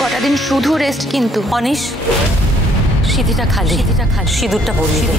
কটা দিন শুধু রেস্ট কিন্তু। অনিশ সিঁথিটা খালি। সিঁথিটা খালি। সিঁদুরটা পরিয়ে দে।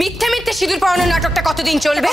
মিথ্যে মিথ্যে সিঁদুর পরানোর নাটকটা কতদিন চলবে?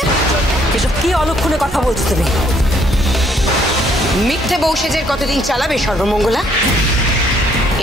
এসব কি অলক্ষণে কথা বলছো তুমি? মিথ্যে বউ সেজের কতদিন চালাবে সর্বমঙ্গলা?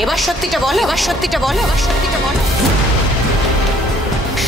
এবার সত্যিটা বলো এবার সত্যিটা বলো এবার সত্যিটা বলো।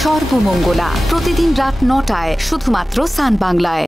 সর্বমঙ্গলা প্রতিদিন রাত নটায় শুধুমাত্র সান বাংলায়।